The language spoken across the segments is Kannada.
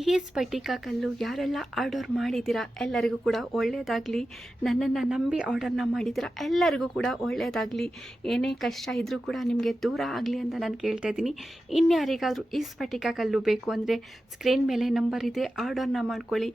ಈ ಸ್ಫಟಿಕ ಕಲ್ಲು ಯಾರೆಲ್ಲ ಆರ್ಡರ್ ಮಾಡಿದ್ದೀರಾ? ಎಲ್ಲರಿಗೂ ಕೂಡ ಒಳ್ಳೆಯದಾಗಲಿ ನನ್ನನ್ನು ನಂಬಿ ಆರ್ಡರ್ನ ಮಾಡಿದ್ದೀರಾ? ಎಲ್ಲರಿಗೂ ಕೂಡ ಒಳ್ಳೆಯದಾಗಲಿ ಏನೇ ಕಷ್ಟ ಇದ್ದರೂ ಕೂಡ ನಿಮಗೆ ದೂರ ಆಗಲಿ ಅಂತ ನಾನು ಕೇಳ್ತಾ ಇದ್ದೀನಿ. ಇನ್ಯಾರಿಗಾದರೂ ಈ ಸ್ಫಟಿಕ ಕಲ್ಲು ಬೇಕು ಅಂದರೆ ಸ್ಕ್ರೀನ್ ಮೇಲೆ ನಂಬರ್ ಇದೆ. ಆರ್ಡರ್ನ ಮಾಡ್ಕೊಳ್ಳಿ.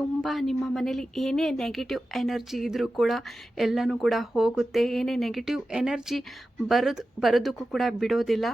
ತುಂಬ ನಿಮ್ಮ ಮನೇಲಿ ಏನೇ ನೆಗೆಟಿವ್ ಎನರ್ಜಿ ಇದ್ದರೂ ಕೂಡ ಎಲ್ಲನೂ ಕೂಡ ಹೋಗುತ್ತೆ. ಏನೇ ನೆಗೆಟಿವ್ ಎನರ್ಜಿ ಬರೋದು ಬರೋದಕ್ಕೂ ಕೂಡ ಬಿಡೋದಿಲ್ಲ.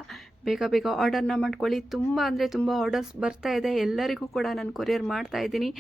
ಬೇಗ ಬೇಗ ಆರ್ಡರ್ನ ಮಾಡ್ಕೊಳ್ಳಿ. ತುಂಬ ಅಂದರೆ ತುಂಬ ಆರ್ಡರ್ಸ್ ಬರ್ತಾ ಇದೆ. ಎಲ್ಲರಿಗೂ ಕೂಡ ನಾನು ಕೊರಿಯರ್ ಮಾಡ್ತಾ ಇದ್ದೀನಿ.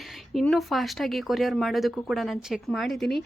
ಇನ್ನೂ ಫಾಸ್ಟಾಗಿ ಕೊರಿಯರ್ ಮಾಡೋದಕ್ಕೂ ಕೂಡ ನಾನು ಚೆಕ್ ಮಾಡಿದ್ದೀನಿ.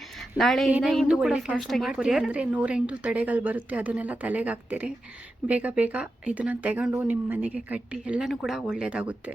ನಾಳೆ ಏನೇ ಇನ್ನೂ ಕೂಡ ಫಾಸ್ಟಾಗಿ ಕೊರಿಯರ್ ಅಂದರೆ ನೂರೆಂಟು ತಡೆಗಳು ಬರುತ್ತೆ. ಅದನ್ನೆಲ್ಲ ತಲೆಗೆ ಹಾಕ್ತೀರಿ. ಬೇಗ ಬೇಗ ಇದನ್ನು ತಗೊಂಡು ನಿಮ್ಮ ಮನೆಗೆ ಕಟ್ಟಿ ಎಲ್ಲನೂ ಕೂಡ ಒಳ್ಳೆಯದಾಗುತ್ತೆ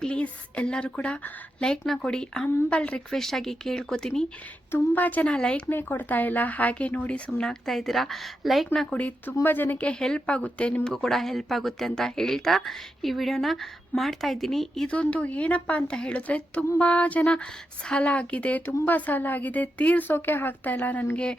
ಪ್ಲೀಸ್ ಎಲ್ಲರೂ ಕೂಡ ಲೈಕ್ನ ಕೊಡಿ. ಅಂಬಲ್ ರಿಕ್ವೆಸ್ಟ್ ಆಗಿ ಕೇಳ್ಕೊತೀನಿ. ತುಂಬ ಜನ ಲೈಕ್ನೇ ಕೊಡ್ತಾ ಇಲ್ಲ. ಹಾಗೆ ನೋಡಿ ಸುಮ್ಮನಾಗ್ತಾ ಇದ್ದೀರಾ? ಲೈಕ್ನ ಕೊಡಿ. ತುಂಬ ಜನಕ್ಕೆ ಹೆಲ್ಪ್ ಆಗುತ್ತೆ. ನಿಮಗೂ ಕೂಡ ಹೆಲ್ಪ್ ಆಗುತ್ತೆ ಅಂತ ಹೇಳ್ತಾ ಈ ವಿಡಿಯೋನ ಮಾಡ್ತಾ ಇದ್ದೀನಿ. ಇದೊಂದು ಏನಪ್ಪ ಅಂತ ಹೇಳಿದ್ರೆ ತುಂಬ ಜನ ಸಾಲ ಆಗಿದೆ. ತುಂಬ ಸಾಲ ಆಗಿದೆ. ತೀರ್ಸೋಕೆ ಆಗ್ತಾ ಇಲ್ಲ ನನಗೆ.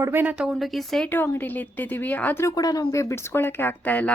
ಒಡವೆನ ತೊಗೊಂಡೋಗಿ ಸೇಟು ಅಂಗಡಿಲಿ ಇಟ್ಟಿದ್ದೀವಿ. ಆದರೂ ಕೂಡ ನಮಗೆ ಬಿಡಿಸ್ಕೊಳ್ಳೋಕ್ಕೆ ಆಗ್ತಾ ಇಲ್ಲ.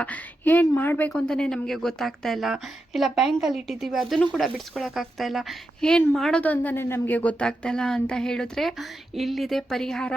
ಏನು ಮಾಡಬೇಕು ಅಂತಲೇ ನಮಗೆ ಗೊತ್ತಾಗ್ತಾ ಇಲ್ಲ. ಇಲ್ಲ ಬ್ಯಾಂಕಲ್ಲಿ ಇಟ್ಟಿದ್ದೀವಿ, ಅದನ್ನು ಕೂಡ ಬಿಡಿಸ್ಕೊಳಕ್ಕಾಗ್ತಾ ಇಲ್ಲ. ಏನು ಮಾಡೋದು ಅಂತಲೇ ನಮಗೆ ಗೊತ್ತಾಗ್ತಾ ಇಲ್ಲ ಅಂತ ಹೇಳಿದ್ರೆ ಇಲ್ಲಿದೆ ಪರಿಹಾರ.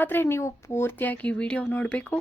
ಆದರೆ ನೀವು ಪೂರ್ತಿಯಾಗಿ ವಿಡಿಯೋ ನೋಡಬೇಕು.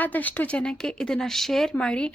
ಆದಷ್ಟು ಜನಕ್ಕೆ ಇದನ್ನು ಶೇರ್ ಮಾಡಿ,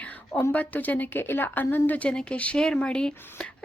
ಒಂಬತ್ತು ಜನಕ್ಕೆ ಇಲ್ಲ ಹನ್ನೊಂದು ಜನಕ್ಕೆ ಶೇರ್ ಮಾಡಿ,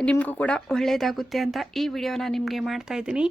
ನಿಮಗೂ ಕೂಡ ಒಳ್ಳೆಯದಾಗುತ್ತೆ ಅಂತ ಈ ವಿಡಿಯೋನ ನಿಮಗೆ ಮಾಡ್ತಾ ಇದ್ದೀನಿ.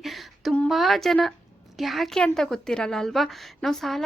ತುಂಬ ಜನ ಯಾಕೆ ಅಂತ ಗೊತ್ತಿರಲ್ಲ ಅಲ್ವಾ? ನಾವು ಸಾಲ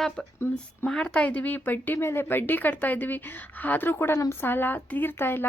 ಮಾಡ್ತಾ ಇದ್ದೀವಿ, ಬಡ್ಡಿ ಮೇಲೆ ಬಡ್ಡಿ ಕಟ್ತಾ ಇದ್ದೀವಿ, ಆದರೂ ಕೂಡ ನಮ್ಮ ಸಾಲ ತೀರ್ತಾ ಇಲ್ಲ.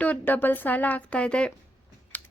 ಟು ಡಬಲ್ ಸಾಲ ಆಗ್ತಾ ಇದೆ.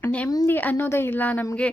ನೆಮ್ಮದಿ ಅನ್ನೋದೇ ಇಲ್ಲ ನಮಗೆ.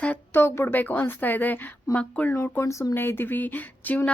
ಸತ್ತೋಗ್ಬಿಡ್ಬೇಕು ಅನಿಸ್ತಾ ಇದೆ. ಮಕ್ಕಳು ನೋಡ್ಕೊಂಡು ಸುಮ್ಮನೆ ಇದ್ದೀವಿ ಜೀವನ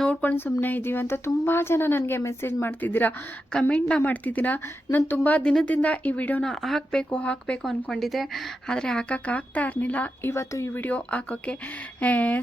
ನೋಡ್ಕೊಂಡು ಸುಮ್ಮನೆ ಇದ್ದೀವಿ ಅಂತ ತುಂಬ ಜನ ನನಗೆ ಮೆಸೇಜ್ ಮಾಡ್ತಿದ್ದೀರಾ ಕಮೆಂಟ್ನ ಮಾಡ್ತಿದ್ದೀರಾ. ನಾನು ತುಂಬ ದಿನದಿಂದ ಈ ವಿಡಿಯೋನ ಹಾಕಬೇಕು ಹಾಕಬೇಕು ಅಂದ್ಕೊಂಡಿದ್ದೆ ಆದರೆ ಹಾಕೋಕ್ಕಾಗ್ತಾ ಇರಲಿಲ್ಲ. ಇವತ್ತು ಈ ವಿಡಿಯೋ ಹಾಕೋಕ್ಕೆ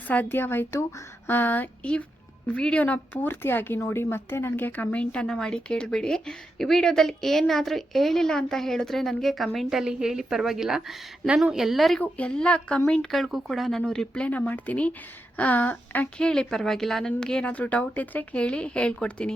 ಸಾಧ್ಯವಾಯಿತು. ಈ ವಿಡಿಯೋನ ಪೂರ್ತಿಯಾಗಿ ನೋಡಿ ಮತ್ತೆ ನನಗೆ ಕಮೆಂಟನ್ನು ಮಾಡಿ ಕೇಳಬೇಡಿ. ಈ ವಿಡಿಯೋದಲ್ಲಿ ಏನಾದರೂ ಹೇಳಿಲ್ಲ ಅಂತ ಹೇಳಿದ್ರೆ ನನಗೆ ಕಮೆಂಟಲ್ಲಿ ಹೇಳಿ ಪರವಾಗಿಲ್ಲ. ನಾನು ಎಲ್ಲರಿಗೂ, ಎಲ್ಲ ಕಮೆಂಟ್ಗಳಿಗೂ ಕೂಡ ನಾನು ರಿಪ್ಲೈನ ಮಾಡ್ತೀನಿ. ಕೇಳಿ ಪರವಾಗಿಲ್ಲ. ನನಗೆ ಏನಾದರೂ ಡೌಟ್ ಇದ್ದರೆ ಕೇಳಿ ಹೇಳ್ಕೊಡ್ತೀನಿ.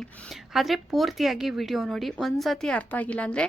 ಆದರೆ ಪೂರ್ತಿಯಾಗಿ ವಿಡಿಯೋ ನೋಡಿ ಒಂದು ಸತಿ ಅರ್ಥ ಆಗಿಲ್ಲ ಅಂದರೆ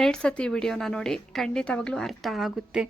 ಎರಡು ಸತಿ ವಿಡಿಯೋನ ನೋಡಿ ಖಂಡಿತವಾಗ್ಲೂ ಅರ್ಥ ಆಗುತ್ತೆ.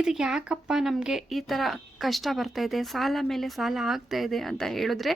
ಇದು ಯಾಕಪ್ಪ ನಮಗೆ ಈ ಥರ ಕಷ್ಟ ಬರ್ತಾ ಇದೆ, ಸಾಲ ಮೇಲೆ ಸಾಲ ಆಗ್ತಾ ಇದೆ ಅಂತ ಹೇಳಿದ್ರೆ,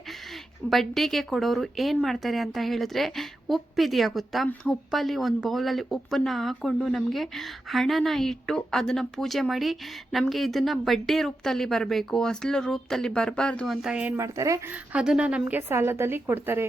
ಬಡ್ಡಿಗೆ ಕೊಡೋರು ಏನು ಮಾಡ್ತಾರೆ ಅಂತ ಹೇಳಿದ್ರೆ ಉಪ್ಪಿದೆಯಾ ಗೊತ್ತಾ ಉಪ್ಪಲ್ಲಿ ಒಂದು ಬೌಲಲ್ಲಿ ಉಪ್ಪನ್ನು ಹಾಕ್ಕೊಂಡು ನಮಗೆ ಹಣನ ಇಟ್ಟು ಅದನ್ನು ಪೂಜೆ ಮಾಡಿ ನಮಗೆ ಇದನ್ನು ಬಡ್ಡಿ ರೂಪದಲ್ಲಿ ಬರಬೇಕು, ಅಸಲು ರೂಪದಲ್ಲಿ ಬರಬಾರ್ದು ಅಂತ ಏನು ಮಾಡ್ತಾರೆ, ಅದನ್ನು ನಮಗೆ ಸಾಲದಲ್ಲಿ ಕೊಡ್ತಾರೆ.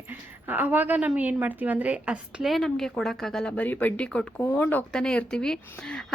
ಆವಾಗ ನಾವು ಏನು ಮಾಡ್ತೀವಿ ಅಂದರೆ, ಅಸಲೇ ನಮಗೆ ಕೊಡೋಕ್ಕಾಗಲ್ಲ, ಬರೀ ಬಡ್ಡಿ ಕೊಟ್ಕೊಂಡು ಹೋಗ್ತಾನೆ ಇರ್ತೀವಿ,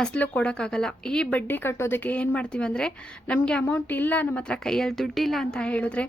ಅಸಲು ಕೊಡೋಕ್ಕಾಗಲ್ಲ. ಈ ಬಡ್ಡಿ ಕಟ್ಟೋದಕ್ಕೆ ಏನು ಮಾಡ್ತೀವಿ ಅಂದರೆ, ನಮಗೆ ಅಮೌಂಟ್ ಇಲ್ಲ, ನಮ್ಮ ಹತ್ರ ಕೈಯಲ್ಲಿ ದುಡ್ಡಿಲ್ಲ ಅಂತ ಹೇಳಿದ್ರೆ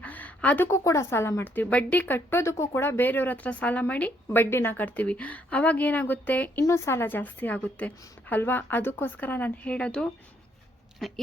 ಅದಕ್ಕೂ ಕೂಡ ಸಾಲ ಮಾಡ್ತೀವಿ. ಬಡ್ಡಿ ಕಟ್ಟೋದಕ್ಕೂ ಕೂಡ ಬೇರೆಯವ್ರ ಹತ್ರ ಸಾಲ ಮಾಡಿ ಬಡ್ಡಿನ ಕಟ್ತೀವಿ. ಅವಾಗ ಏನಾಗುತ್ತೆ? ಇನ್ನೂ ಸಾಲ ಜಾಸ್ತಿ ಆಗುತ್ತೆ. ಅಲ್ವಾ? ಅದಕ್ಕೋಸ್ಕರ ನಾನು ಹೇಳೋದು,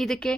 ಇದಕ್ಕೆ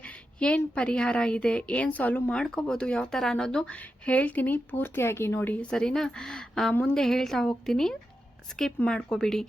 ಏನು ಪರಿಹಾರ ಇದೆ? ಏನು ಸಾಲ್ವ್ ಮಾಡ್ಕೋಬೋದು? ಯಾವ ಥರ ಅನ್ನೋದು ಹೇಳ್ತೀನಿ ಪೂರ್ತಿಯಾಗಿ ನೋಡಿ. ಸರಿನಾ? ಮುಂದೆ ಹೇಳ್ತಾ ಹೋಗ್ತೀನಿ. ಸ್ಕಿಪ್ ಮಾಡ್ಕೋಬೇಡಿ.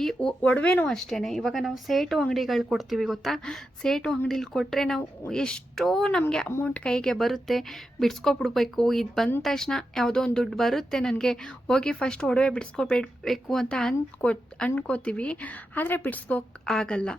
ಈ ಒಡವೆನೂ ಅಷ್ಟೇ ಇವಾಗ ನಾವು ಸೇಟು ಅಂಗಡಿಗಳು ಕೊಡ್ತೀವಿ ಗೊತ್ತಾ? ಸೇಟು ಅಂಗಡಿಲಿ ಕೊಟ್ಟರೆ ನಾವು ಎಷ್ಟೋ ನಮಗೆ ಅಮೌಂಟ್ ಕೈಗೆ ಬರುತ್ತೆ. ಬಿಡಿಸ್ಕೊಬಿಡ್ಬೇಕು. ಇದು ಬಂದ ತಕ್ಷಣ ಯಾವುದೋ ಒಂದು ದುಡ್ಡು ಬರುತ್ತೆ ನನಗೆ. ಹೋಗಿ ಫಸ್ಟ್ ಒಡವೆ ಬಿಡಿಸ್ಕೊಬೇಡ್ಬೇಕು ಅಂತ ಅನ್ಕೋ ಅಂದ್ಕೋತೀವಿ ಆದರೆ ಬಿಡಿಸ್ಕೋಕ್ ಆಗಲ್ಲ.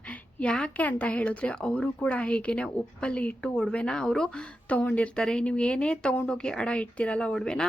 ಯಾಕೆ ಅಂತ ಹೇಳಿದ್ರೆ ಅವರು ಕೂಡ ಹೀಗೇ ಉಪ್ಪಲ್ಲಿ ಇಟ್ಟು ಒಡವೆನ ಅವರು ತೊಗೊಂಡಿರ್ತಾರೆ. ನೀವು ಏನೇ ತೊಗೊಂಡೋಗಿ ಅಡ ಇಡ್ತೀರಲ್ಲ ಒಡವೆನ,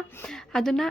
ಅದನ್ನು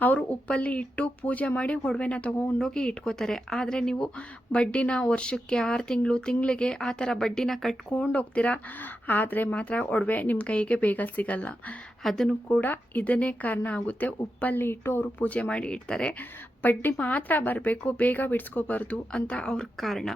ಅವರು ಉಪ್ಪಲ್ಲಿ ಇಟ್ಟು ಪೂಜೆ ಮಾಡಿ ಒಡವೆನ ತೊಗೊಂಡೋಗಿ ಇಟ್ಕೋತಾರೆ. ಆದರೆ ನೀವು ಬಡ್ಡಿನ ವರ್ಷಕ್ಕೆ ಆರು ತಿಂಗಳು, ತಿಂಗಳಿಗೆ ಆ ಥರ ಬಡ್ಡಿನ ಕಟ್ಕೊಂಡು ಹೋಗ್ತೀರಾ? ಆದರೆ ಮಾತ್ರ ಒಡವೆ ನಿಮ್ಮ ಕೈಗೆ ಬೇಗ ಸಿಗಲ್ಲ. ಅದನ್ನು ಕೂಡ ಇದನ್ನೇ ಕಾರಣ ಆಗುತ್ತೆ. ಉಪ್ಪಲ್ಲಿ ಇಟ್ಟು ಅವರು ಪೂಜೆ ಮಾಡಿ ಇಡ್ತಾರೆ. ಬಡ್ಡಿ ಮಾತ್ರ ಬರಬೇಕು, ಬೇಗ ಬಿಡಿಸ್ಕೋಬಾರ್ದು ಅಂತ ಅವ್ರ ಕಾರಣ.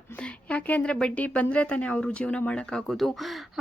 ಯಾಕೆ ಅಂದರೆ ಬಡ್ಡಿ ಬಂದರೆ ತಾನೇ ಅವರು ಜೀವನ ಮಾಡೋಕ್ಕಾಗೋದು.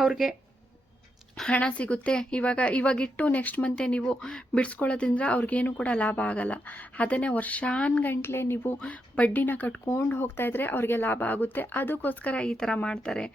ಅವ್ರಿಗೆ ಹಣ ಸಿಗುತ್ತೆ. ಇವಾಗ, ಇವಾಗಿಟ್ಟು ನೆಕ್ಸ್ಟ್ ಮಂತೆ ನೀವು ಬಿಡಿಸ್ಕೊಳ್ಳೋದ್ರಿಂದ ಅವ್ರಿಗೇನು ಕೂಡ ಲಾಭ ಆಗಲ್ಲ. ಅದನ್ನೇ ವರ್ಷಾನ್ಗಂಟ್ಲೆ ನೀವು ಬಡ್ಡಿನ ಕಟ್ಕೊಂಡು ಹೋಗ್ತಾ ಇದ್ರೆ ಅವ್ರಿಗೆ ಲಾಭ ಆಗುತ್ತೆ. ಅದಕ್ಕೋಸ್ಕರ ಈ ಥರ ಮಾಡ್ತಾರೆ.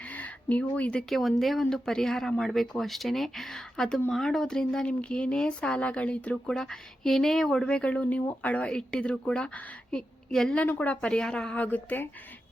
ನೀವು ಇದಕ್ಕೆ ಒಂದೇ ಒಂದು ಪರಿಹಾರ ಮಾಡಬೇಕು ಅಷ್ಟೇ ಅದು ಮಾಡೋದ್ರಿಂದ ನಿಮ್ಗೆ ಏನೇ ಸಾಲಗಳಿದ್ರೂ ಕೂಡ, ಏನೇ ಒಡವೆಗಳು ನೀವು ಅಡವ ಇಟ್ಟಿದ್ರೂ ಕೂಡ ಎಲ್ಲನೂ ಕೂಡ ಪರಿಹಾರ ಆಗುತ್ತೆ.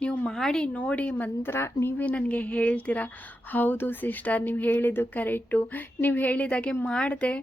ನೀವು ಮಾಡಿ ನೋಡಿ ಮಂತ್ರ ನೀವೇ ನನಗೆ ಹೇಳ್ತೀರಾ? ಹೌದು ಸಿಸ್ಟರ್, ನೀವು ಹೇಳಿದ್ದು ಕರೆಕ್ಟು. ನೀವು ಹೇಳಿದಾಗೆ ಮಾಡಿದೆ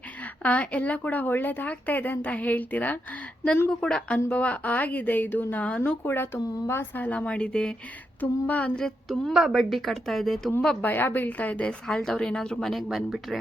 ಎಲ್ಲ ಕೂಡ ಒಳ್ಳೇದಾಗ್ತಾ ಇದೆ ಅಂತ ಹೇಳ್ತೀರಾ? ನನಗೂ ಕೂಡ ಅನುಭವ ಆಗಿದೆ ಇದು. ನಾನು ಕೂಡ ತುಂಬ ಸಾಲ ಮಾಡಿದೆ. ತುಂಬ ಅಂದರೆ ತುಂಬ ಬಡ್ಡಿ ಕಟ್ತಾ ಇದೆ, ತುಂಬ ಭಯ ಬೀಳ್ತಾ ಇದೆ. ಸಾಲದವ್ರು ಏನಾದರೂ ಮನೆಗೆ ಬಂದುಬಿಟ್ರೆ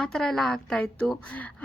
ಆ ಥರ ಎಲ್ಲ ಆಗ್ತಾಯಿತ್ತು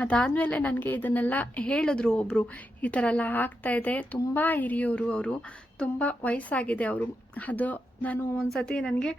ಅದಾದಮೇಲೆ ನನಗೆ ಇದನ್ನೆಲ್ಲ ಹೇಳಿದ್ರು ಒಬ್ಬರು ಈ ಥರ ಎಲ್ಲ ಆಗ್ತಾ ಇದೆ. ತುಂಬ ಹಿರಿಯವರು ಅವರು. ತುಂಬ ವಯಸ್ಸಾಗಿದೆ ಅವರು. ಅದು ನಾನು ಒಂದು ಸತಿ ನನಗೆ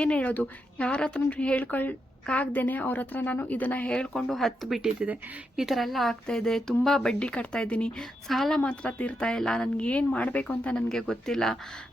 ಏನು ಹೇಳೋದು? ಯಾರ ಹತ್ರ ಹೇಳ್ಕೊಳ್ಕಾಗ್ದೇ ಅವ್ರ ಹತ್ರ ನಾನು ಇದನ್ನು ಹೇಳ್ಕೊಂಡು ಹತ್ತು ಬಿಟ್ಟಿದ್ದಿದೆ. ಈ ಥರ ಎಲ್ಲ ಆಗ್ತಾಯಿದೆ ತುಂಬ ಬಡ್ಡಿ ಕಟ್ತಾ ಇದ್ದೀನಿ. ಸಾಲ ಮಾತ್ರ ತೀರ್ತಾ ಇಲ್ಲ. ನನಗೆ ಏನು ಮಾಡಬೇಕು ಅಂತ ನನಗೆ ಗೊತ್ತಿಲ್ಲ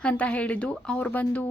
ಅಂತ ಹೇಳಿದ್ದು ಅವ್ರು ಬಂದು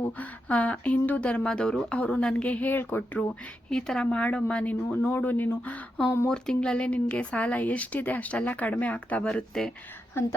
ಹಿಂದೂ ಧರ್ಮದವರು ಅವರು ನನಗೆ ಹೇಳಿಕೊಟ್ರು. ಈ ಥರ ಮಾಡಮ್ಮ ನೀನು, ನೋಡು ನೀನು ಮೂರು ತಿಂಗಳಲ್ಲೇ ನಿನಗೆ ಸಾಲ ಎಷ್ಟಿದೆ ಅಷ್ಟೆಲ್ಲ ಕಡಿಮೆ ಆಗ್ತಾ ಬರುತ್ತೆ ಅಂತ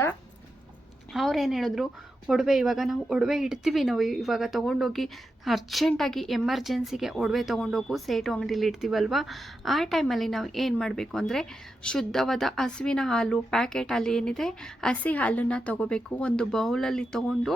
ಅವ್ರೇನು ಹೇಳಿದ್ರು, ಒಡವೆ ಇವಾಗ ನಾವು ಒಡವೆ ಇಡ್ತೀವಿ, ನಾವು ಇವಾಗ ತೊಗೊಂಡೋಗಿ ಅರ್ಜೆಂಟಾಗಿ ಎಮರ್ಜೆನ್ಸಿಗೆ ಒಡವೆ ತೊಗೊಂಡೋಗು, ಸೇಟು ಅಂಗಡಿಲಿ ಇಡ್ತೀವಲ್ವ? ಆ ಟೈಮಲ್ಲಿ ನಾವು ಏನು ಮಾಡಬೇಕು ಅಂದರೆ, ಶುದ್ಧವಾದ ಹಸುವಿನ ಹಾಲು, ಪ್ಯಾಕೆಟ್ ಹಾಲು ಏನಿದೆ, ಹಸಿ ಹಾಲನ್ನು ತೊಗೋಬೇಕು. ಒಂದು ಬೌಲಲ್ಲಿ ತೊಗೊಂಡು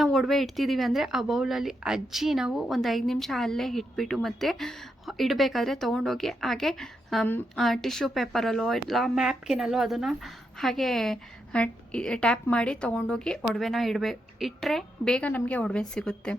ನಾವು ಒಡವೆ ಇಡ್ತಿದ್ದೀವಿ ಅಂದರೆ, ಆ ಬೌಲಲ್ಲಿ ಅಜ್ಜಿ ನಾವು ಒಂದು ಐದು ನಿಮಿಷ ಅಲ್ಲೇ ಇಟ್ಬಿಟ್ಟು ಮತ್ತೆ ಇಡಬೇಕಾದ್ರೆ ತೊಗೊಂಡೋಗಿ ಹಾಗೆ ಟಿಶ್ಯೂ ಪೇಪರಲ್ಲೋ, ಇಲ್ಲ ಮ್ಯಾಪ್ಕಿನಲ್ಲೋ ಅದನ್ನು ಹಾಗೆ ಟ್ಯಾಪ್ ಮಾಡಿ ತೊಗೊಂಡೋಗಿ ಒಡವೆನ ಇಡಬೇಕು ಇಟ್ಟರೆ ಬೇಗ ನಮಗೆ ಒಡವೆ ಸಿಗುತ್ತೆ.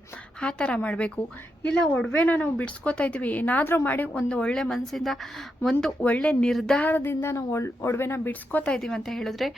ಆ ಥರ ಮಾಡಬೇಕು. ಇಲ್ಲ, ಒಡವೆನ ನಾವು ಬಿಡಿಸ್ಕೋತಾ ಇದ್ದೀವಿ. ಏನಾದರೂ ಮಾಡಿ ಒಂದು ಒಳ್ಳೆ ಮನಸ್ಸಿಂದ ಒಂದು ಒಳ್ಳೆ ನಿರ್ಧಾರದಿಂದ ನಾವು ಒಡವೆನ ಬಿಡಿಸ್ಕೋತಾ ಇದ್ದೀವಿ ಅಂತ ಹೇಳಿದ್ರೆ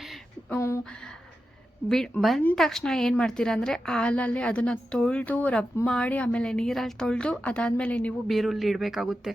ಬಿ ಬಂದ ತಕ್ಷಣ ಏನು ಮಾಡ್ತೀರಾ ಅಂದರೆ ಹಾಲಲ್ಲಿ ಅದನ್ನು ತೊಳೆದು ರಬ್ ಮಾಡಿ ಆಮೇಲೆ ನೀರಲ್ಲಿ ತೊಳೆದು ಅದಾದಮೇಲೆ ನೀವು ಬೀರುಳ್ಳಿ ಇಡಬೇಕಾಗುತ್ತೆ.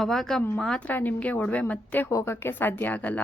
ಆವಾಗ ಮಾತ್ರ ನಿಮಗೆ ಒಡವೆ ಮತ್ತೆ ಹೋಗೋಕ್ಕೆ ಸಾಧ್ಯ ಆಗಲ್ಲ.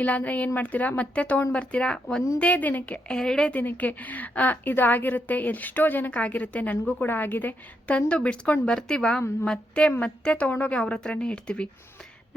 ಇಲ್ಲಾಂದರೆ ಏನು ಮಾಡ್ತೀರಾ, ಮತ್ತೆ ತೊಗೊಂಡು ಬರ್ತೀರಾ, ಒಂದೇ ದಿನಕ್ಕೆ, ಎರಡೇ ದಿನಕ್ಕೆ ಇದು ಆಗಿರುತ್ತೆ, ಎಷ್ಟೋ ಜನಕ್ಕೆ ಆಗಿರುತ್ತೆ, ನನಗೂ ಕೂಡ ಆಗಿದೆ. ತಂದು ಬಿಡಿಸ್ಕೊಂಡು ಬರ್ತೀವ, ಮತ್ತೆ ಮತ್ತೆ ತೊಗೊಂಡೋಗಿ ಅವ್ರ ಹತ್ರನೇ ಇಡ್ತೀವಿ.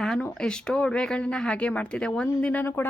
ನಾನು ಎಷ್ಟೋ ಒಡವೆಗಳನ್ನ ಹಾಗೆ ಮಾಡ್ತಿದ್ದೆ. ಒಂದು ದಿನನೂ ಕೂಡ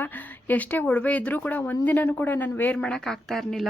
ಎಷ್ಟೇ ಒಡವೆ ಇದ್ದರೂ ಕೂಡ ಒಂದಿನನೂ ಕೂಡ ನಾನು ವೇರ್ ಮಾಡೋಕ್ಕಾಗ್ತಾ ಇರಲಿಲ್ಲ.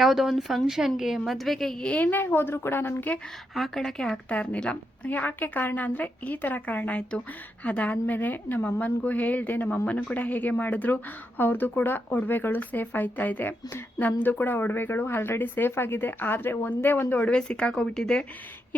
ಯಾವುದೋ ಒಂದು ಫಂಕ್ಷನ್ಗೆ ಮದುವೆಗೆ ಏನೇ ಹೋದರೂ ಕೂಡ ನನಗೆ ಹಾಕೊಳ್ಳೋಕ್ಕೆ ಆಗ್ತಾ ಇರಲಿಲ್ಲ. ಯಾಕೆ ಕಾರಣ ಅಂದರೆ ಈ ಥರ ಕಾರಣ ಆಯಿತು. ಅದಾದಮೇಲೆ ನಮ್ಮ ಅಮ್ಮನಿಗೂ ಹೇಳಿದೆ ನಮ್ಮ ಅಮ್ಮನೂ ಕೂಡ ಹೇಗೆ ಮಾಡಿದ್ರು ಅವ್ರದ್ದು ಕೂಡ ಒಡವೆಗಳು ಸೇಫ್ ಆಯ್ತಾ ಇದೆ. ನಮ್ಮದು ಕೂಡ ಒಡವೆಗಳು ಆಲ್ರೆಡಿ ಸೇಫ್ ಆಗಿದೆ. ಆದರೆ ಒಂದೇ ಒಂದು ಒಡವೆ ಸಿಕ್ಕಾಕೋಬಿಟ್ಟಿದೆ.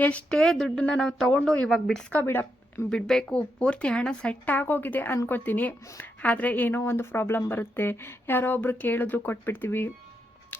ಎಷ್ಟೇ ದುಡ್ಡನ್ನ ನಾವು ತೊಗೊಂಡು ಇವಾಗ ಬಿಡಿಸ್ಕೊಬಿಡ ಬಿಡಬೇಕು, ಪೂರ್ತಿ ಹಣ ಸೆಟ್ ಆಗೋಗಿದೆ ಅನ್ಕೋತೀನಿ ಆದರೆ ಏನೋ ಒಂದು ಪ್ರಾಬ್ಲಮ್ ಬರುತ್ತೆ. ಯಾರೋ ಒಬ್ರು ಕೇಳಿದ್ರು ಕೊಟ್ಬಿಡ್ತೀವಿ.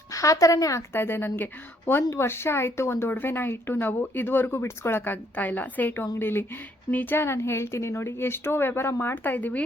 ಆ ಥರನೇ ಆಗ್ತಾ ಇದೆ ನನಗೆ. ಒಂದು ವರ್ಷ ಆಯಿತು, ಒಂದು ಒಡವೆನ ಇಟ್ಟು ನಾವು ಇದುವರೆಗೂ ಬಿಡಿಸ್ಕೊಳಕ್ಕಾಗ್ತಾ ಇಲ್ಲ. ಸೇಟು ಅಂಗಡೀಲಿ. ನಿಜ ನಾನು ಹೇಳ್ತೀನಿ ನೋಡಿ, ಎಷ್ಟೋ ವ್ಯವಹಾರ ಮಾಡ್ತಾ ಇದ್ದೀವಿ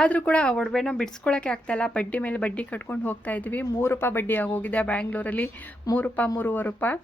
ಆದರೂ ಕೂಡ ಆ ಒಡವೆನ ಬಿಡಿಸ್ಕೊಳಕ್ಕೆ ಆಗ್ತಾಯಿಲ್ಲ ಬಡ್ಡಿ ಮೇಲೆ ಬಡ್ಡಿ ಕಟ್ಕೊಂಡು ಹೋಗ್ತಾ ಇದ್ದೀವಿ ಮೂರು ರೂಪಾಯಿ ಬಡ್ಡಿ ಆಗೋಗಿದೆ ಬ್ಯಾಂಗ್ಳೂರಲ್ಲಿ. ಮೂರು ರೂಪಾಯಿ, ಮೂರುವರೆ ರೂಪಾಯಿ.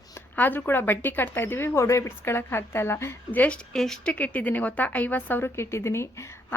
ಆದರೂ ಕೂಡ ಬಡ್ಡಿ ಕಟ್ತಾ ಇದ್ದೀವಿ ಒಡವೆ ಬಿಡಿಸ್ಕೊಳಕ್ಕೆ ಆಗ್ತಾಯಿಲ್ಲ ಜಸ್ಟ್ ಎಷ್ಟು ಕೆಟ್ಟಿದ್ದೀನಿ ಗೊತ್ತಾ? ಐವತ್ತು ಸಾವಿರ ಕೆಟ್ಟಿದ್ದೀನಿ.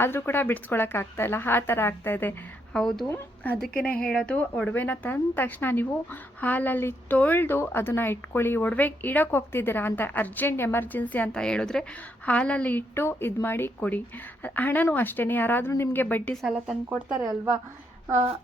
ಆದರೂ ಕೂಡ ಬಿಡಿಸ್ಕೊಳಕ್ಕೆ ಆಗ್ತಾಯಿಲ್ಲ ಆ ಥರ ಆಗ್ತಾಯಿದೆ ಹೌದು. ಅದಕ್ಕೇ ಹೇಳೋದು, ಒಡವೆನ ತಂದ ತಕ್ಷಣ ನೀವು ಹಾಲಲ್ಲಿ ತೊಳೆದು ಅದನ್ನು ಇಟ್ಕೊಳ್ಳಿ. ಒಡವೆ ಇಡೋಕ್ಕೆ ಹೋಗ್ತಿದ್ದೀರಾ ಅಂತ, ಅರ್ಜೆಂಟ್ ಎಮರ್ಜೆನ್ಸಿ ಅಂತ ಹೇಳಿದ್ರೆ ಹಾಲಲ್ಲಿ ಇಟ್ಟು ಇದು ಮಾಡಿ ಕೊಡಿ. ಹಣನೂ ಅಷ್ಟೇ ಯಾರಾದರೂ ನಿಮಗೆ ಬಡ್ಡಿ ಸಾಲ ತಂದು ಕೊಡ್ತಾರೆ ಅಲ್ವಾ?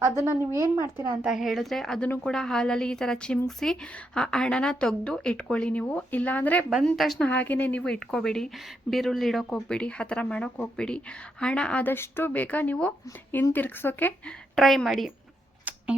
ಅದನ್ನು ನೀವು ಏನು ಮಾಡ್ತೀರಾ ಅಂತ ಹೇಳಿದ್ರೆ ಅದನ್ನು ಕೂಡ ಹಾಲಲ್ಲಿ ಈ ಥರ ಚಿಮ್ಸಿ, ಆ, ಹಣನ ತೆಗೆದು ಇಟ್ಕೊಳ್ಳಿ ನೀವು. ಇಲ್ಲಾಂದರೆ ಬಂದ ತಕ್ಷಣ ಹಾಗೆಯೇ ನೀವು ಇಟ್ಕೋಬೇಡಿ. ಬೀರುಲ್ಲಿ ಇಡೋಕೆ ಹೋಗ್ಬೇಡಿ, ಆ ಥರ ಮಾಡೋಕ್ಕೆ ಹೋಗ್ಬೇಡಿ. ಹಣ ಆದಷ್ಟು ಬೇಗ ನೀವು ಹಿಂತಿರುಗಿಸೋಕ್ಕೆ ಟ್ರೈ ಮಾಡಿ.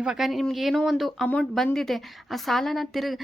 ಇವಾಗ ನಿಮ್ಗೆ ಏನೋ ಒಂದು ಅಮೌಂಟ್ ಬಂದಿದೆ, ಆ ಸಾಲನ ತಿರುಗ್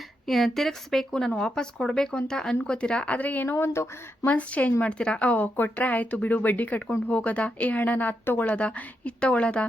ತಿರುಗಿಸ್ಬೇಕು, ನಾನು ವಾಪಸ್ ಕೊಡಬೇಕು ಅಂತ ಅನ್ಕೋತೀರಾ? ಆದರೆ ಏನೋ ಒಂದು ಮನ್ಸು ಚೇಂಜ್ ಮಾಡ್ತೀರಾ? ಓ ಕೊಟ್ಟರೆ ಆಯಿತು ಬಿಡು, ಬಡ್ಡಿ ಕಟ್ಕೊಂಡು ಹೋಗೋದಾ? ಈ ಹಣನ ಅದು ತೊಗೊಳ್ಳೋದಾ ಇದು ತೊಗೊಳ್ಳೋದಾ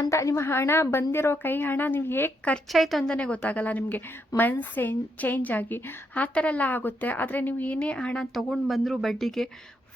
ಅಂತ ನಿಮ್ಮ ಹಣ ಬಂದಿರೋ ಕೈ ಹಣ ನೀವು ಹೇಗೆ ಖರ್ಚಾಯಿತು ಅಂತಲೇ ಗೊತ್ತಾಗಲ್ಲ ನಿಮಗೆ. ಮನ್ಸು ಚೇಂಜ್ ಚೇಂಜ್ ಆಗಿ ಆ ಥರ ಎಲ್ಲ ಆಗುತ್ತೆ. ಆದರೆ ನೀವು ಏನೇ ಹಣ ತೊಗೊಂಡು ಬಂದರೂ ಬಡ್ಡಿಗೆ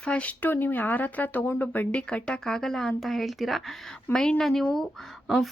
ಫಸ್ಟು ನೀವು ಯಾರ ಹತ್ರ ತೊಗೊಂಡು ಬಡ್ಡಿ ಕಟ್ಟೋಕ್ಕಾಗಲ್ಲ ಅಂತ ಹೇಳ್ತೀರಾ? ಮೈಂಡನ್ನ ನೀವು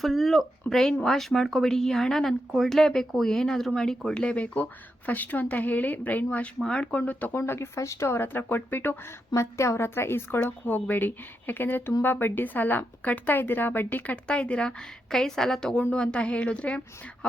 ಫುಲ್ಲು ಬ್ರೈನ್ ವಾಶ್ ಮಾಡ್ಕೋಬೇಡಿ. ಈ ಹಣ ನಾನು ಕೊಡಲೇಬೇಕು, ಏನಾದರೂ ಮಾಡಿ ಕೊಡಲೇಬೇಕು. ಫಸ್ಟು ಅಂತ ಹೇಳಿ ಬ್ರೈನ್ ವಾಶ್ ಮಾಡಿಕೊಂಡು ತೊಗೊಂಡೋಗಿ ಫಸ್ಟು ಅವ್ರ ಹತ್ರ ಕೊಟ್ಬಿಟ್ಟು ಮತ್ತೆ ಅವ್ರ ಹತ್ರ ಈಸ್ಕೊಳ್ಳೋಕೆ ಹೋಗಬೇಡಿ. ಯಾಕೆಂದರೆ ತುಂಬ ಬಡ್ಡಿ ಸಾಲ ಕಟ್ತಾ ಇದ್ದೀರಾ? ಬಡ್ಡಿ ಕಟ್ತಾ ಇದ್ದೀರಾ? ಕೈ ಸಾಲ ತೊಗೊಂಡು ಅಂತ ಹೇಳಿದ್ರೆ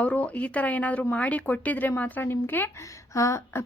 ಅವರು ಈ ಥರ ಏನಾದರೂ ಮಾಡಿ ಕೊಟ್ಟಿದ್ರೆ ಮಾತ್ರ ನಿಮಗೆ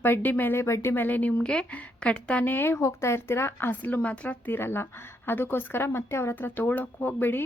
ಬಡ್ಡಿ ಮೇಲೆ ಬಡ್ಡಿ ಮೇಲೆ ನಿಮಗೆ ಕಟ್ತಾನೇ ಹೋಗ್ತಾ ಇರ್ತೀರ. ಅಸಲು ಮಾತ್ರ ತೀರಲ್ಲ ಅದಕ್ಕೋಸ್ಕರ ಮತ್ತೆ ಅವ್ರ ಹತ್ರ ತೊಗೊಳಕ್ಕೆ ಹೋಗಬೇಡಿ.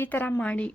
ಈ ಥರ ಮಾಡಿ.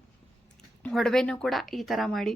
ಒಡವೆನೂ ಕೂಡ ಈ ಥರ ಮಾಡಿ.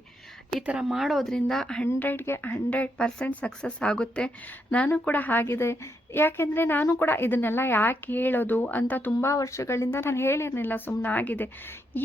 ಈ ಥರ ಮಾಡೋದ್ರಿಂದ ಹಂಡ್ರೆಡ್ಗೆ ಹಂಡ್ರೆಡ್ ಪರ್ಸೆಂಟ್ ಸಕ್ಸಸ್ ಆಗುತ್ತೆ. ನಾನು ಕೂಡ ಆಗಿದೆ ಯಾಕೆಂದರೆ ನಾನು ಕೂಡ ಇದನ್ನೆಲ್ಲ ಯಾಕೆ ಹೇಳೋದು ಅಂತ ತುಂಬ ವರ್ಷಗಳಿಂದ ನಾನು ಹೇಳಿರಲಿಲ್ಲ ಸುಮ್ಮನಾಗಿದೆ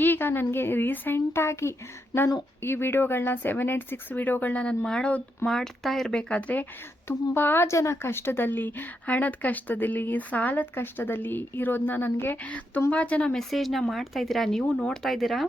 ಈಗ ನನಗೆ ರೀಸೆಂಟಾಗಿ ನಾನು ಈ ವಿಡಿಯೋಗಳನ್ನ ಸೆವೆನ್ ಏಟ್ ಸಿಕ್ಸ್ ವಿಡಿಯೋಗಳನ್ನ ನಾನು ಮಾಡೋದು, ಮಾಡ್ತಾ ಇರಬೇಕಾದ್ರೆ ತುಂಬ ಜನ ಕಷ್ಟದಲ್ಲಿ, ಹಣದ ಕಷ್ಟದಲ್ಲಿ, ಸಾಲದ ಕಷ್ಟದಲ್ಲಿ ಇರೋದನ್ನ ನನಗೆ ತುಂಬ ಜನ ಮೆಸೇಜ್ನ ಮಾಡ್ತಾ ಇದ್ದೀರಾ? ನೀವು ನೋಡ್ತಾ ಇದ್ದೀರಾ?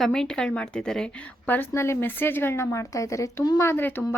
ಕಮೆಂಟ್ಗಳು ಮಾಡ್ತಿದ್ದಾರೆ ಪರ್ಸ್ನಲಿ ಮೆಸೇಜ್ಗಳನ್ನ ಮಾಡ್ತಾ ಇದ್ದಾರೆ. ತುಂಬ ಅಂದರೆ ತುಂಬ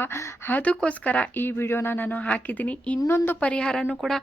ಅದಕ್ಕೋಸ್ಕರ ಈ ವಿಡಿಯೋನ ನಾನು ಹಾಕಿದ್ದೀನಿ. ಇನ್ನೊಂದು ಪರಿಹಾರನೂ ಕೂಡ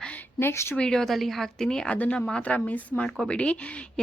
ನೆಕ್ಸ್ಟ್ ವಿಡಿಯೋದಲ್ಲಿ ಹಾಕ್ತೀನಿ. ಅದನ್ನು ಮಾತ್ರ ಮಿಸ್ ಮಾಡ್ಕೋಬೇಡಿ.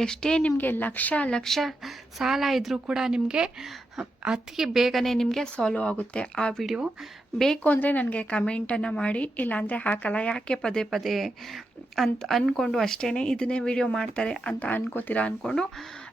ಎಷ್ಟೇ ನಿಮಗೆ ಲಕ್ಷ ಲಕ್ಷ ಸಾಲ ಇದ್ದರೂ ಕೂಡ ನಿಮಗೆ ಅತಿ ಬೇಗನೆ ನಿಮಗೆ ಸಾಲ್ವ್ ಆಗುತ್ತೆ ಆ ವಿಡಿಯೋ. ಬೇಕು ಅಂದರೆ ನನಗೆ ಕಮೆಂಟನ್ನು ಮಾಡಿ, ಇಲ್ಲಾಂದರೆ ಹಾಕಲ್ಲ. ಯಾಕೆ ಪದೇ ಪದೇ ಅಂತ ಅಂದ್ಕೊಂಡು ಅಷ್ಟೇ ಇದನ್ನೇ ವಿಡಿಯೋ ಮಾಡ್ತಾರೆ ಅಂತ ಅನ್ಕೋತೀರಾ ಅಂದ್ಕೊಂಡು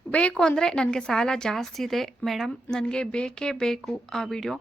ಬೇಕು ಅಂದರೆ ನನಗೆ ಸಾಲ ಜಾಸ್ತಿ ಇದೆ ಮೇಡಮ್ ನನಗೆ ಬೇಕೇ ಬೇಕು ಆ ವಿಡಿಯೋ.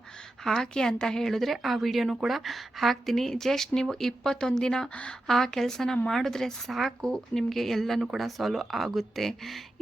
ಹಾಕಿ ಅಂತ ಹೇಳಿದ್ರೆ ಆ ವಿಡಿಯೋನು ಕೂಡ ಹಾಕ್ತೀನಿ. ಜಸ್ಟ್ ನೀವು ಇಪ್ಪತ್ತೊಂದು ದಿನ ಆ ಕೆಲಸನ ಮಾಡಿದ್ರೆ ಸಾಕು. ನಿಮಗೆ ಎಲ್ಲನೂ ಕೂಡ ಸಾಲ್ವ್ ಆಗುತ್ತೆ.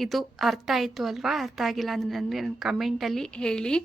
ಇದು ಅರ್ಥ ಆಯಿತು ಅಲ್ವಾ? ಅರ್ಥ ಆಗಿಲ್ಲ ಅಂದರೆ ನನಗೆ ನನ್ನ ಕಮೆಂಟಲ್ಲಿ ಹೇಳಿ.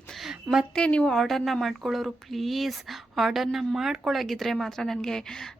ಮತ್ತೆ ನೀವು ಆರ್ಡರ್ನ ಮಾಡ್ಕೊಳ್ಳೋರು ಪ್ಲೀಸ್ ಆರ್ಡರ್ನ ಮಾಡ್ಕೊಳ್ಳೋಗಿದ್ರೆ ಮಾತ್ರ ನನಗೆ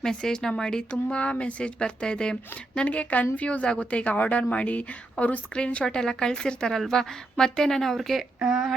ಮೆಸೇಜ್ನ ಮಾಡಿ. ತುಂಬ ಮೆಸೇಜ್ ಬರ್ತಾ ಇದೆ. ನನಗೆ ಕನ್ಫ್ಯೂಸ್ ಆಗುತ್ತೆ. ಈಗ ಆರ್ಡರ್ ಮಾಡಿ, ಅವರು ಸ್ಕ್ರೀನ್ಶಾಟ್ ಎಲ್ಲ ಕಳಿಸಿರ್ತಾರಲ್ವ? ಮತ್ತು ನಾನು ಅವ್ರಿಗೆ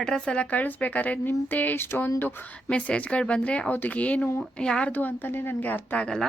ಅಡ್ರೆಸ್ ಎಲ್ಲ ಕಳಿಸ್ಬೇಕಾದ್ರೆ ನಿಮ್ಮದೇ ಇಷ್ಟೊಂದು ಮೆಸೇಜ್ಗಳು ಬಂದರೆ ಅದು ಏನು, ಯಾರ್ದು ಅಂತಲೇ ನನಗೆ ಅರ್ಥ ಆಗಲ್ಲ.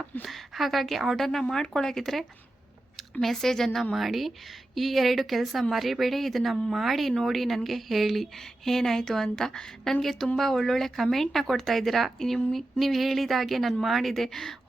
ಹಾಗಾಗಿ ಆರ್ಡರ್ನ ಮಾಡ್ಕೊಳ್ಳೋಗಿದ್ರೆ ಮೆಸೇಜನ್ನು ಮಾಡಿ, ಈ ಎರಡು ಕೆಲಸ ಮರಿಬೇಡಿ, ಇದನ್ನು ಮಾಡಿ ನೋಡಿ ನನಗೆ ಹೇಳಿ. ಏನಾಯಿತು ಅಂತ ನನಗೆ ತುಂಬ ಒಳ್ಳೊಳ್ಳೆ ಕಮೆಂಟ್ನ ಕೊಡ್ತಾ ಇದ್ದೀರಾ. ನಿಮ್ಮ ನೀವು ಹೇಳಿದಾಗೆ ನಾನು ಮಾಡಿದೆ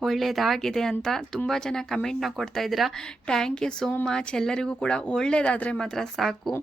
ಒಳ್ಳೆಯದಾಗಿದೆ ಅಂತ ತುಂಬ ಜನ ಕಮೆಂಟ್ನ ಕೊಡ್ತಾ ಇದ್ದೀರಾ. ಥ್ಯಾಂಕ್ ಯು ಸೋ ಮಚ್ ಎಲ್ಲರಿಗೂ ಕೂಡ ಒಳ್ಳೆಯದಾದರೆ ಮಾತ್ರ ಸಾಕು.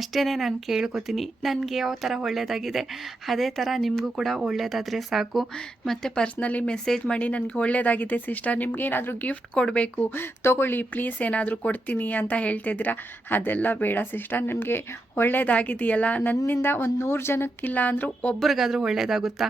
ಅಷ್ಟೇ ನಾನು ಕೇಳ್ಕೊತೀನಿ. ನನಗೆ ಯಾವ ಥರ ಒಳ್ಳೆಯದಾಗಿದೆ ಅದೇ ಥರ ನಿಮಗೂ ಕೂಡ ಒಳ್ಳೆಯದಾದರೆ ಸಾಕು. ಮತ್ತು ಪರ್ಸ್ನಲಿ ಮೆಸೇಜ್ ಮಾಡಿ, ನನಗೆ ಒಳ್ಳೆಯದಾಗಿದೆ ಸಿಸ್ಟರ್ ನಿಮಗೇನಾದರೂ ಗಿಫ್ಟ್ ಕೊಡಬೇಕು, ತೊಗೊಳ್ಳಿ ಪ್ಲೀಸ್ ಏನಾದರೂ ಕೊಡ್ತೀನಿ ಅಂತ ಹೇಳ್ತಿದ್ದೀರಾ? ಅದೆಲ್ಲ ಬೇಡ ಸಿಸ್ಟರ್, ನಿಮಗೆ ಒಳ್ಳೆಯದಾಗಿದೆಯಲ್ಲ ನನ್ನಿಂದ ಒಂದು ನೂರು ಜನಕ್ಕಿಲ್ಲ ಅಂದರೂ ಒಬ್ರಿಗಾದರೂ ಒಳ್ಳೆಯದಾಗುತ್ತಾ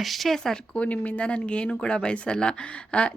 ಅಷ್ಟೇ ಸಾಕು, ನಿಮ್ಮಿಂದ ನನಗೇನು ಕೂಡ ಬಯಸಲ್ಲ.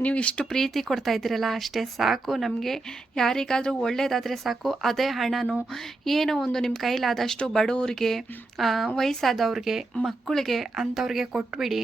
ನೀವು ಇಷ್ಟು ಪ್ರೀತಿ ಕೊಡ್ತಾ ಇದ್ದೀರಲ್ಲ, ಅಷ್ಟೇ ಸಾಕು. ನಮಗೆ ಯಾರಿಗಾದರೂ ಒಳ್ಳೆಯದಾದರೆ ಸಾಕು, ಅದೇ ಹಣನೋ. ಏನೋ ಒಂದು ನಿಮ್ಮ ಕೈಲಾದಷ್ಟು ಬಡವ್ರಿಗೆ ವಯಸ್ಸಾದವ್ರಿಗೆ, ಮಕ್ಕಳಿಗೆ ಅಂಥವ್ರಿಗೆ ಕೊಟ್ಬಿಡಿ.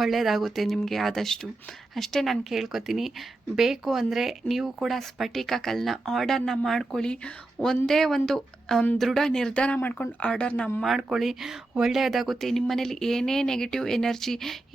ಒಳ್ಳೆಯದಾಗುತ್ತೆ ನಿಮಗೆ ಆದಷ್ಟು. ಅಷ್ಟೇ ನಾನು ಕೇಳ್ಕೊತೀನಿ. ಬೇಕು ಅಂದರೆ ನೀವು ಕೂಡ ಸ್ಫಟಿಕ ಕಲ್ಲನ್ನ ಆರ್ಡರ್ನ ಮಾಡ್ಕೊಳ್ಳಿ. ಒಂದೇ ಒಂದು ದೃಢ ನಿರ್ಧಾರ ಮಾಡ್ಕೊಂಡು ಆರ್ಡರ್ನ ಮಾಡ್ಕೊಳ್ಳಿ. ಒಳ್ಳೆಯದಾಗುತ್ತೆ. ನಿಮ್ಮ ಮನೇಲಿ ಏನೇ ನೆಗೆಟಿವ್ ಎನರ್ಜಿ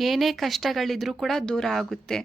ಏನೇ ಕಷ್ಟಗಳಿದ್ರೂ ಕೂಡ ದೂರ ಆಗುತ್ತೆ.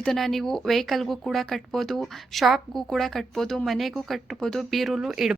ಇದನ್ನು ನೀವು ವೆಹಿಕಲ್ಗೂ ಕೂಡ ಕಟ್ಬೋದು ಶಾಪ್ಗೂ ಕೂಡ ಕಟ್ಬೋದು, ಮನೆಗೂ ಕಟ್ಬೋದು, ಬೀರೂಲು ಇಡ್ಬೋದು